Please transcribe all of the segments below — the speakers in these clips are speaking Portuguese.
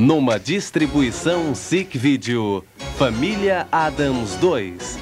Numa distribuição SIC Vídeo, Família Adams 2.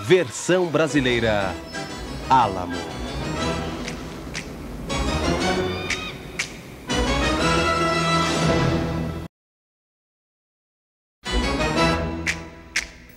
Versão brasileira, Álamo.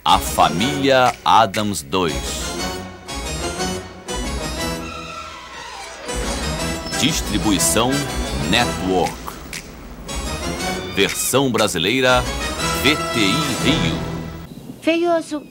A Família Adams 2 Distribuição Network Versão brasileira VTI Rio Feioso,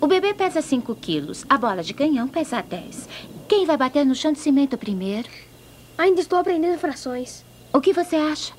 o bebê pesa 5 quilos, a bola de canhão pesa 10. Quem vai bater no chão de cimento primeiro? Ainda estou aprendendo frações. O que você acha?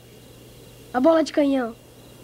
A bola de canhão.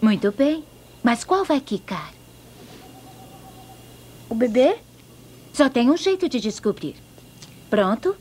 Muito bem, mas qual vai quicar? O bebê? Só tem um jeito de descobrir. Pronto?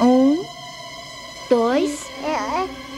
Um,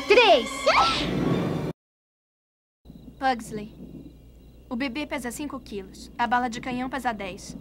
três. Pugsley. O bebê pesa 5 quilos. A bala de canhão pesa 10.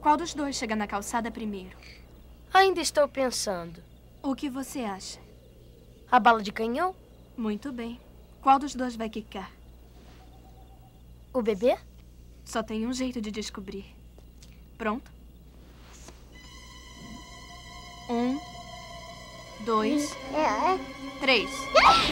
Qual dos dois chega na calçada primeiro? Ainda estou pensando. O que você acha? A bala de canhão? Muito bem. Qual dos dois vai quicar? O bebê? Só tem um jeito de descobrir. Pronto? Um, dois, três.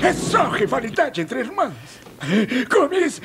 É só rivalidade entre irmãs. Gomes,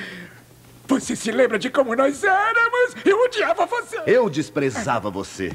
você se lembra de como nós éramos? Eu odiava você. Eu desprezava você.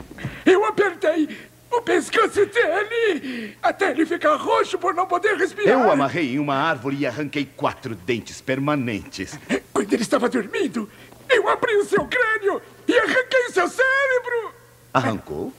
Eu apertei o pescoço dele até ele ficar roxo por não poder respirar. Eu amarrei em uma árvore e arranquei quatro dentes permanentes. Quando ele estava dormindo, eu abri o seu crânio e arranquei o seu cérebro. Arrancou?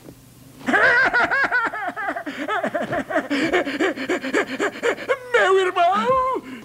Meu irmão!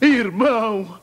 Irmão!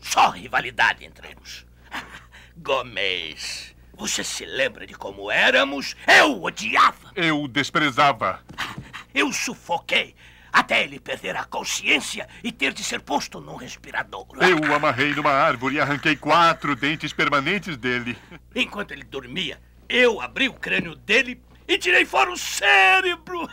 Só rivalidade entre eles. Gomes, você se lembra de como éramos? Eu o odiava. Eu o desprezava. Eu sufoquei até ele perder a consciência e ter de ser posto num respirador. Eu o amarrei numa árvore e arranquei quatro dentes permanentes dele. Enquanto ele dormia, eu abri o crânio dele e tirei fora o cérebro.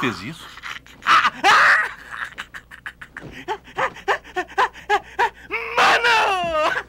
Fez isso? Mano!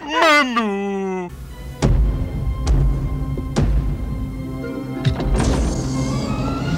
Mano!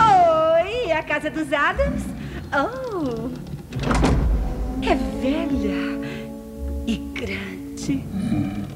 Oi, a casa dos Adams? Oh, é velha e grande.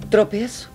Tropeço?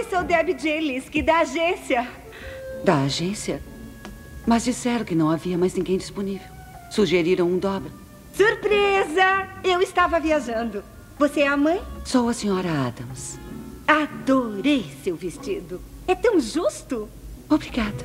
Oi, sou Debbie Jelisk, da agência. Da agência? Mas disseram que não havia mais ninguém disponível. Sugeriram um dobra. Surpresa! Eu estava viajando. Você é a mãe? Sou a senhora Adams. Adorei seu vestido. É tão justo. Obrigada.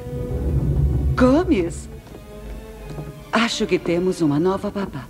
Gomes. Acho que temos uma nova babá.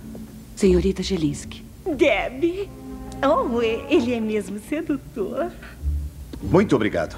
Senhorita Gelinski. Debbie. Oh, ele é mesmo sedutor. Muito obrigado.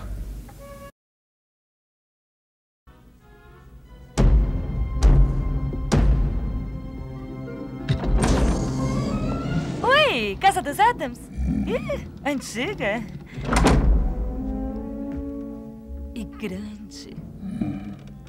Oi, Casa dos Adams? Ih, antiga. E grande.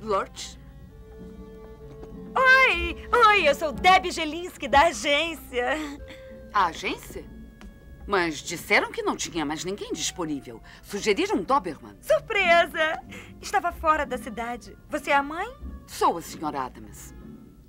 Lort? Oi, oi, eu sou Debbie Gelinski, da agência. A agência? Mas disseram que não tinha mais ninguém disponível. Sugeriram um Doberman. Surpresa! Estava fora da cidade. Você é a mãe? Sou a senhora Adams.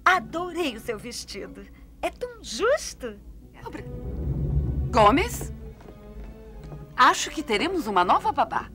Adorei o seu vestido. É tão justo. Gomes? Acho que teremos uma nova babá.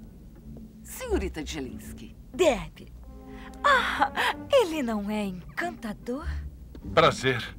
Senhorita Jelinski. Deb. Ah, ele não é encantador? Prazer.